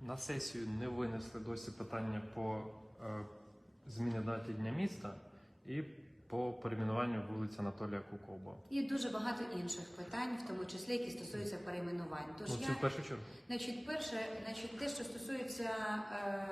На сесію не винесли досі питання по е, зміні даті Дня міста і по перейменуванню вулиці Анатолія Кукоба. І дуже багато інших питань, в тому числі які стосуються перейменувань. Тож Ну, я це в першу чергу. Значить, перше, значить, те, що стосується е,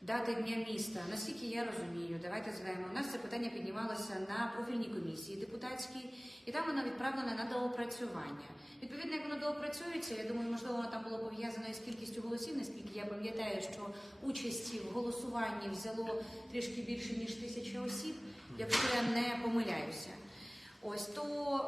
дати дня міста, наскільки я розумію, давайте згадаємо. У нас це питання піднімалося на профільній комісії депутатській, і там воно відправлено на доопрацювання. Відповідно, як воно доопрацюється, я думаю, можливо, воно там було пов'язано із кількістю голосів, наскільки я пам'ятаю, що участі в голосуванні взяло трішки більше ніж тисяча осіб, якщо я не помиляюся. Ось то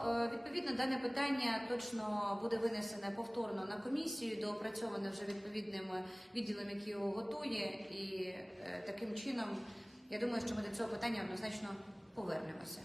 е, відповідно дане питання точно буде винесене повторно на комісію, доопрацьоване вже відповідним відділом, який його готує, і е, таким чином я думаю, що ми до цього питання однозначно повернемося.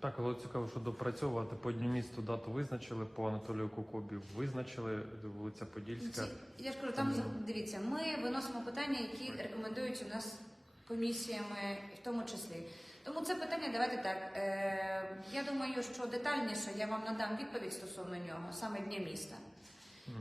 Так, але цікаво, що допрацьовувати по Дню місту дату визначили, по Анатолію Кукобі визначили, вулиця Подільська. Ці- Я ж кажу, там дивіться, ми виносимо питання, які рекомендуються у нас комісіями, в тому числі. Тому це питання давайте так. Е, я думаю, що детальніше я вам надам відповідь стосовно нього, саме дня міста.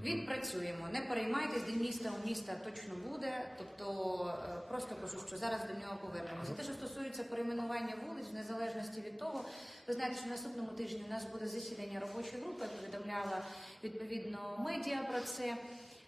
Відпрацюємо, не переймайтесь, день міста у міста точно буде. Тобто е, просто кажу, що зараз до нього повернемося. Те, що стосується перейменування вулиць, в незалежності від того, ви знаєте, що наступному тижні у нас буде засідання робочої групи. Я повідомляла відповідно медіа про це.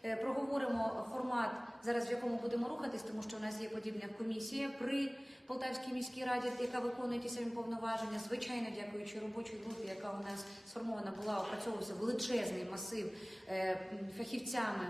Е, Проговоримо формат зараз, в якому будемо рухатись, тому що у нас є подібна комісія при Полтавській міській раді, яка виконує ті самі повноваження. Звичайно, дякуючи робочій групі, яка у нас сформована була, опрацьовувався величезний масив е, фахівцями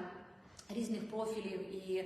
різних профілів і.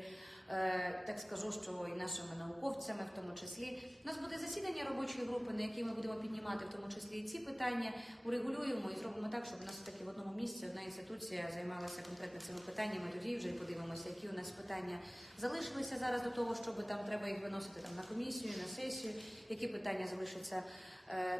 Е, Так скажу, що і нашими науковцями, в тому числі, у нас буде засідання робочої групи, на якій ми будемо піднімати в тому числі і ці питання, урегулюємо і зробимо так, щоб у нас таки в одному місці одна інституція займалася конкретно цими питаннями. Тоді вже подивимося, які у нас питання залишилися зараз до того, щоб там треба їх виносити там на комісію, на сесію, які питання залишаться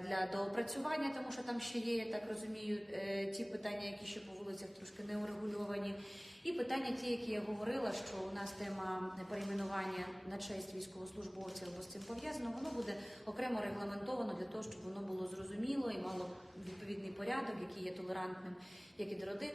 для доопрацювання, тому що там ще є, я так розумію, е, ті питання, які ще по вулицях трошки не урегульовані. І питання, ті, які я говорила, що у нас тема перейменування на честь військовослужбовців або з цим пов'язано, воно буде окремо регламентовано для того, щоб воно було зрозуміло і мало відповідний порядок, який є толерантним як і до родин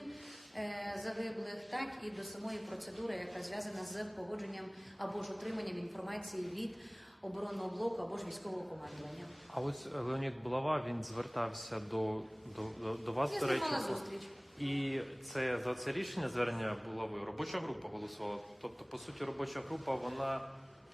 е, загиблих, так і до самої процедури, яка зв'язана з погодженням або ж отриманням інформації від оборонного блоку або ж військового командування. А ось Леонід Булава він звертався до, до, до, до вас, Я до речі. зустріч. І це за це рішення звернення Булави робоча група голосувала. Тобто, по суті, робоча група вона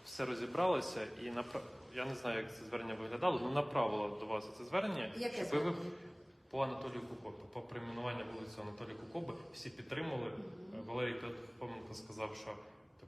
все розібралася і напра... я не знаю, як це звернення виглядало, але направила до вас це звернення, Яке щоб ви по Анатолію Кукобі, по прийменуванню вулиці Анатолія Кукоби всі підтримали. Е, Валерій Петровенко сказав, що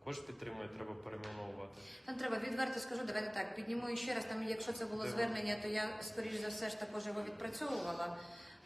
також підтримує, треба перейменовувати. Там треба відверто скажу, давайте так, підніму ще раз. Там, якщо це було Де? звернення, то я скоріш за все ж також його відпрацьовувала.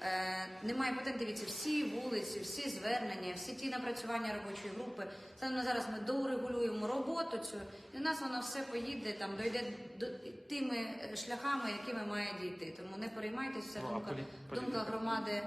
Е, немає питань, дивіться, всі вулиці, всі звернення, всі ті напрацювання робочої групи. Це на зараз ми доурегулюємо роботу цю, і у нас воно все поїде там, дойде до тими шляхами, якими має дійти. Тому не переймайтеся, Ну, думка, полі- думка громади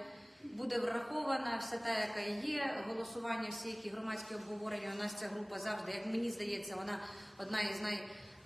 буде врахована, вся та, яка є. Голосування, всі які громадські обговорення. У нас ця група завжди, як мені здається, вона одна із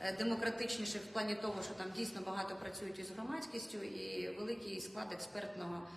найдемократичніших в плані того, що там дійсно багато працюють із громадськістю, і великий склад експертного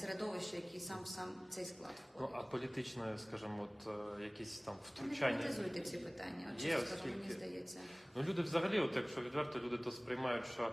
середовища, який сам сам цей склад Ну а політичне, скажімо, от е, якісь там Не втручання. політизуйте ці питання, от Є, скажу, мені здається. Ну, люди взагалі, от якщо відверто, люди то сприймають, що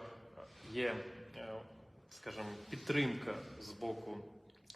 є, е, скажімо, підтримка з боку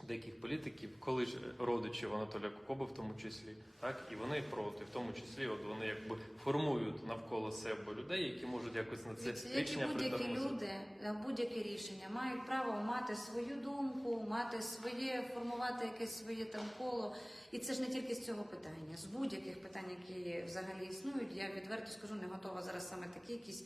деяких політиків, коли ж родичів Анатолія Кукоби в тому числі, так, і вони проти, в тому числі, от вони якби формують навколо себе людей, які можуть якось на це рішення будь-які притормозити. люди, е, будь-які рішення мають право мати свою думку, мати своє, формувати якесь своє там коло. І це ж не тільки з цього питання, з будь-яких питань, які взагалі існують. Я відверто скажу, не готова зараз саме такі якісь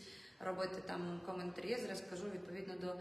робити там коментарі. Я зараз скажу відповідно до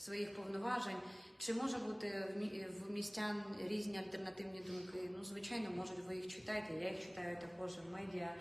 своїх повноважень. Чи може бути в мі- в містян різні альтернативні думки? Ну, звичайно, можуть ви їх читаєте. Я їх читаю також в медіа.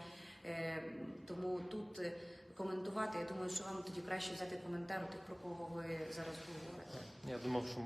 Е, Тому тут е, коментувати, я думаю, що вам тоді краще взяти коментар у тих, про кого ви зараз говорите. Я думав, що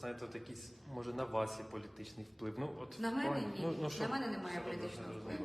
знаєте, от якийсь може на вас є політичний вплив. Ну от На мене ні. ну, ну, що- На мене немає що політичного впливу.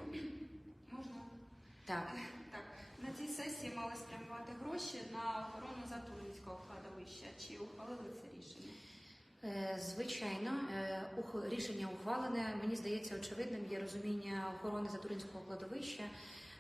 Можна Так. На цій сесії мали спрямувати гроші на охорону Затулинського кладовища. Чи ухвалили це рішення? Е, Звичайно, е, рішення ухвалене. Мені здається, очевидним є розуміння охорони Затуринського кладовища.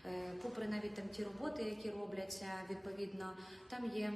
Е, Попри навіть там ті роботи, які робляться, відповідно, там є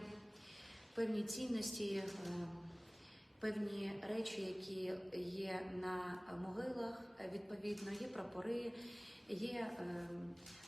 певні цінності, певні речі, які є на могилах. Відповідно, є прапори, є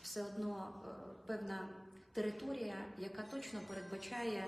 все одно е, певна територія, яка точно передбачає,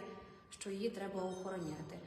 що її треба охороняти.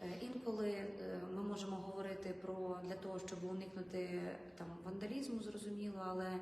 Е, Інколи е, ми можемо говорити про для того, щоб уникнути там вандалізму, зрозуміло, але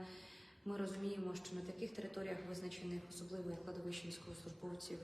ми розуміємо, що на таких територіях, визначених особливо як кладовище військовослужбовців,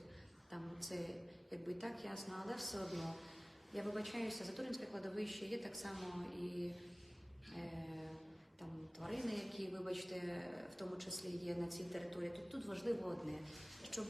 там це якби і так ясно, але все одно я вибачаюся, Затуринське кладовище є так само і е, тварини, які, вибачте, в тому числі є на цій території. Тут, тут важливо одне, щоб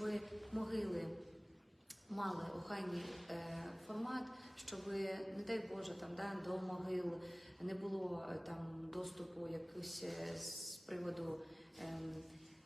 могили мали охайний е, формат, щоб, не дай Боже, там да, до могил не було е, там доступу якось е, з приводу ем,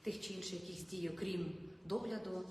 тих чи інших якихось дій, окрім догляду.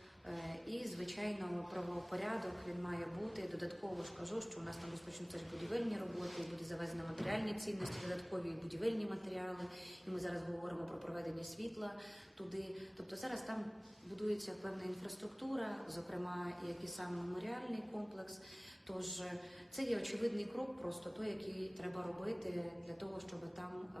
Е, І, звичайно, правопорядок він має бути. Додатково ж кажу, що у нас там розпочнуться будівельні роботи, і буде завезено матеріальні цінності, додаткові будівельні матеріали. І ми зараз говоримо про проведення світла туди. Тобто зараз там будується певна інфраструктура, зокрема і який сам меморіальний комплекс. Тож е, це є очевидний крок, просто той, який треба робити для того, щоб там е,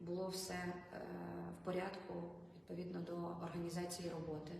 було все в порядку відповідно до організації роботи.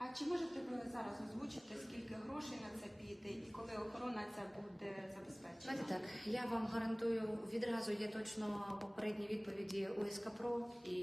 А чи можете ви зараз озвучити, скільки грошей на це піде і коли охорона ця буде забезпечена? Давайте так. Я вам гарантую відразу є точно попередні відповіді УСК ПРО, і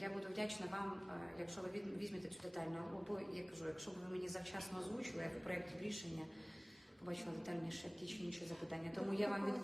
я буду вдячна вам, е, якщо ви візьмете цю детальну. Або я кажу, якщо б ви мені завчасно озвучили, я в проєкті рішення побачила детальніше ті чи інші запитання. Тому я вам від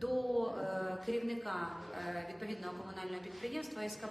до е, керівника е, відповідного комунального підприємства СК.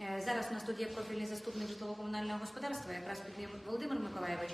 Е, Зараз у нас тут є профільний заступник житлово-комунального господарства, якраз піднім Володимир Миколаєвич.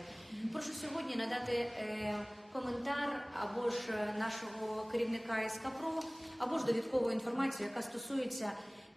Прошу сьогодні надати е, коментар або ж е, нашого керівника СК «Про», або ж довідкову інформацію, яка стосується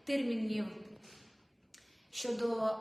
термінів щодо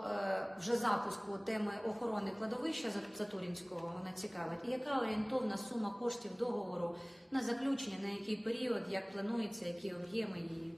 вже запуску теми охорони кладовища За- Затурінського, вона цікавить, і яка орієнтовна сума коштів договору на заключення, на який період, як планується, які об'єми її.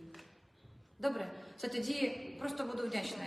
Добре, це тоді просто буду вдячна.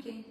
Окей.